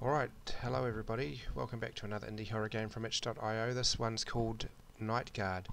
Alright, hello everybody, welcome back to another indie horror game from itch.io. This one's called Night Guard,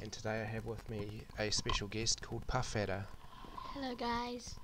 and today I have with me a special guest called Puffadder. Hello guys.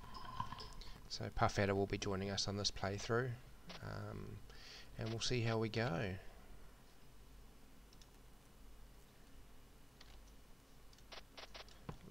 So Puffadder will be joining us on this playthrough, um, and we'll see how we go.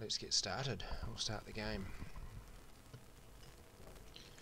Let's get started. We'll start the game.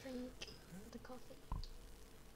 Drink the coffee.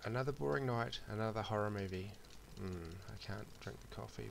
Another boring night, another horror movie. Hmm, I can't drink the coffee.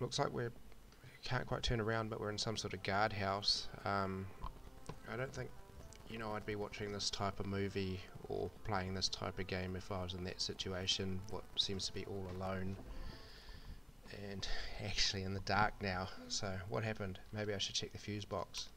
Looks like we're can't quite turn around, but we're in some sort of guardhouse. Um, I don't think, you know, I'd be watching this type of movie or playing this type of game if I was in that situation. What seems to be all alone and actually in the dark now. So what happened? Maybe I should check the fuse box.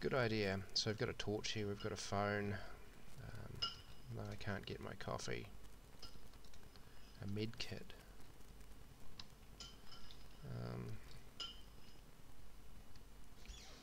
Good idea. So we've got a torch here. We've got a phone. No, I can't get my coffee. A med kit. Um,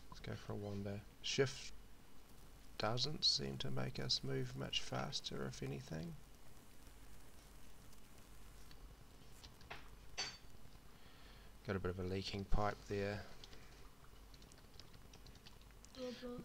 let's go for a wander. Shift doesn't seem to make us move much faster, if anything. Got a bit of a leaking pipe there.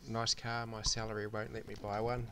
Nice car, my salary won't let me buy one.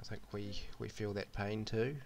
I think we, we feel that pain too.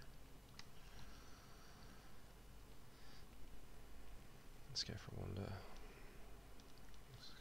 Let's go for a wander.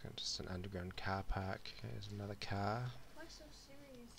It's just an underground car park. There's another car. Why so serious?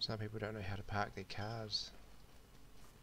Some people don't know how to park their cars.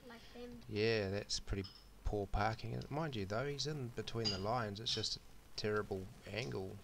Like them. Yeah, that's pretty poor parking. Mind you though, he's in between the lines. It's just a terrible angle.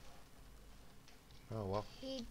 Oh well. He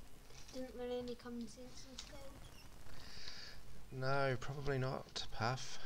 didn't learn any common sense instead. No, probably not, Puff.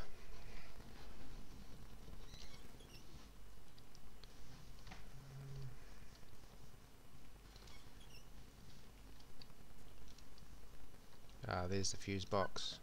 Ah, there's the fuse box.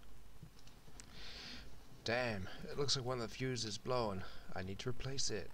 Damn, it looks like one of the fuses is blown. I need to replace it.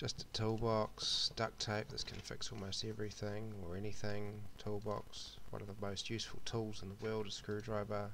Just a toolbox, duct tape, this can fix almost everything or anything. Toolbox, one of the most useful tools in the world, a screwdriver.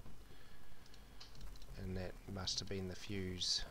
And that must have been the fuse.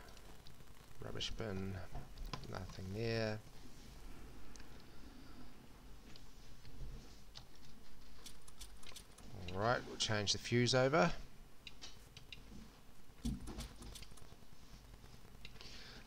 Rubbish bin, nothing there. Alright, we'll change the fuse over.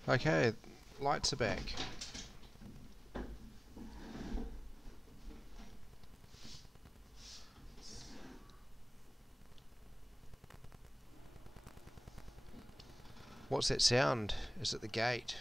Okay, lights are back. What's that sound? Is it the gate?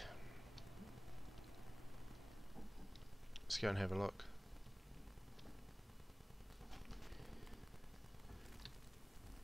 Let's go and have a look.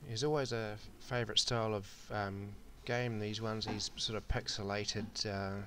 There's always a favourite style of um, game, these ones, these sort of pixelated uh,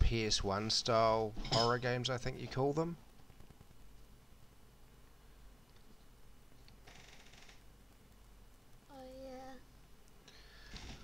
PS1 style horror games, I think you call them. Oh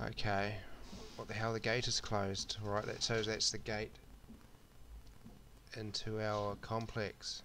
yeah. Okay. What the hell? The gate is closed. Right, that shows that's the gate into our complex.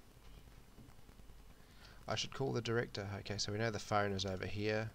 I should call the director. Okay, so we know the phone is over here.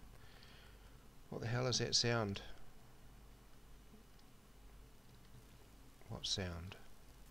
What the hell is that sound? What sound?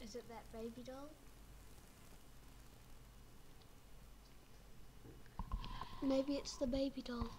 Is it that baby doll? Maybe it's the baby doll.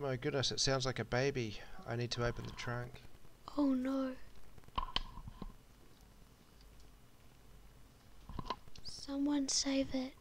Oh my goodness, it sounds like a baby. I need to open the trunk. Oh no. Someone save it.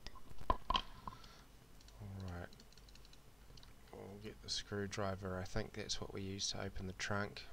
Alright. We'll get the screwdriver. I think that's what we use to open the trunk.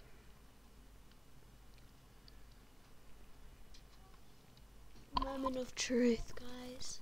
Moment of truth, guys.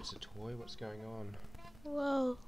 It's a toy, what's going on? Whoa.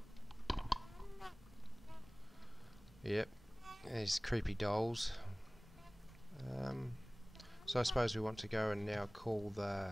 Yep, these creepy dolls. Um, so I suppose we want to go and now call the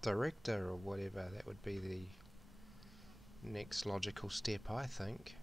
director or whatever. That would be the next logical step, I think.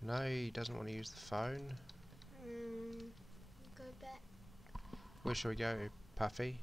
No, he doesn't want to use the phone. Mm, go back. Where shall we go, Puffy?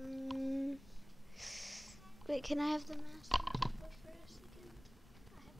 Mm. Wait, can I have the mouse for a second? I have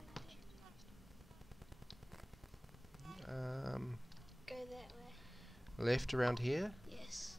an idea. Um, Go that way. left around here? Yes.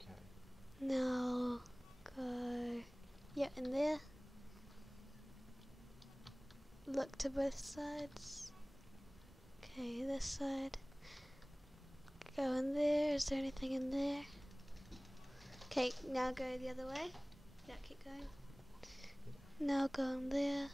Okay. Now go. Yeah, in there. Look to both sides. Okay, this side. Go in there. Is there anything in there? Okay, now go the other way. Yeah, keep going. Now go in there.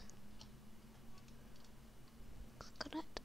Click on it.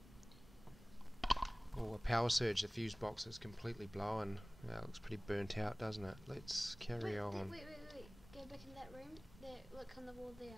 Oh, a power surge. The fuse box is completely blown. It looks pretty burnt out, doesn't it? Let's carry wait, on. Wait, wait, wait. Go back in that room. There, look on the wall there.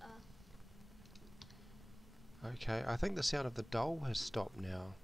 Uh, Okay, I think the sound of the doll has stopped now.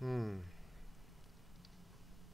Hmm.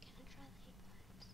can I try the heat pipes?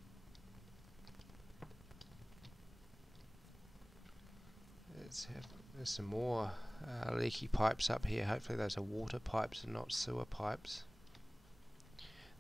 Let's have there's some more uh, leaky pipes up here. Hopefully those are water pipes and not sewer pipes.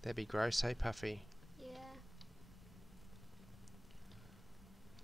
That'd be gross, hey Puffy? Yeah.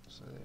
So that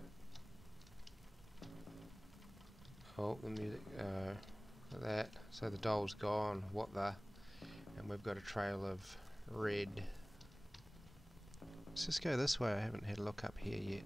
Oh, the music, uh, look that. So the doll's gone, what the? And we've got a trail of red. Let's just go this way, I haven't had a look up here yet.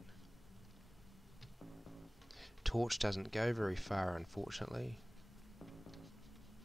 Torch doesn't go very far, unfortunately.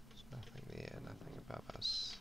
There's nothing there, nothing above us.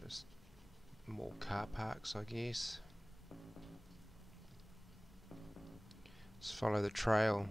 Just more car parks, I guess. Let's follow the trail.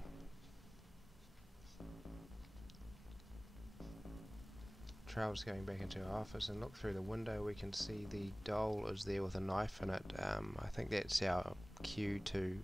Trail's going back into our office and look through the window we can see the doll is there with a knife in it. Um, I think that's our cue to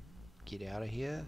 get out of here.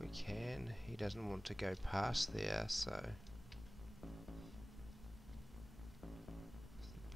We can. He doesn't want to go past there so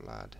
blood.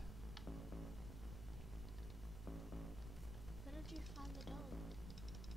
Where did you find the doll?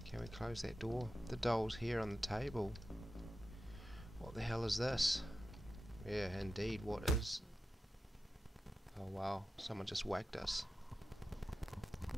Can we close that door? The doll's here on the table. What the hell is this? Yeah, indeed, what is... Oh wow, someone just whacked us.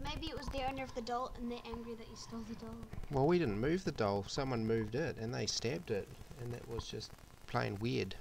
Maybe it was the owner of the doll and they're angry that you stole the doll. Well, we didn't move the doll, someone moved it, and they stabbed it, and that was just plain weird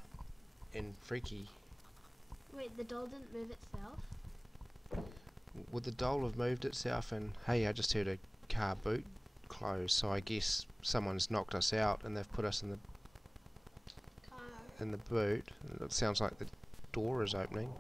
and freaky. Wait, the doll didn't move itself? Would the doll have moved itself and, hey, I just heard a car boot close, so I guess someone's knocked us out and they've put us in the Car. in the boot. It sounds like the door is opening,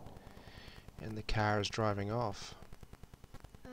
and the car is driving off.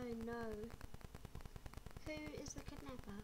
Oh no. Who is the kidnapper?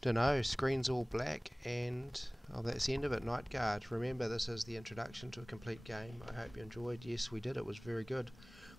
Dunno, screen's all black, and oh, that's the end of it. Night Guard. Remember, this is the introduction to a complete game. I hope you enjoyed. Yes, we did. It was very good.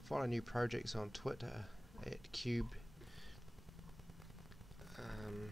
Follow new projects on Twitter at Cube. Um,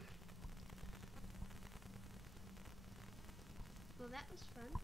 Well, that was fun.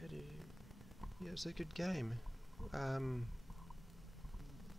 how do you, yeah, it's a good game. Um,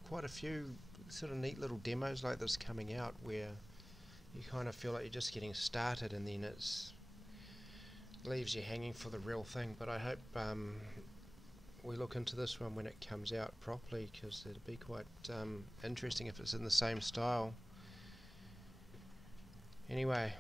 quite a few sort of neat little demos like this coming out where you kind of feel like you're just getting started and then it's leaves you hanging for the real thing. But I hope um, we look into this one when it comes out properly because it'd be quite um, interesting if it's in the same style. Anyway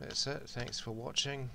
that's it. Thanks for watching.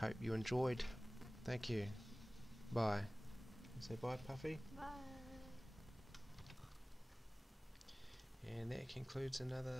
Hope you enjoyed. Thank you bye say bye Puffy Bye. and that concludes another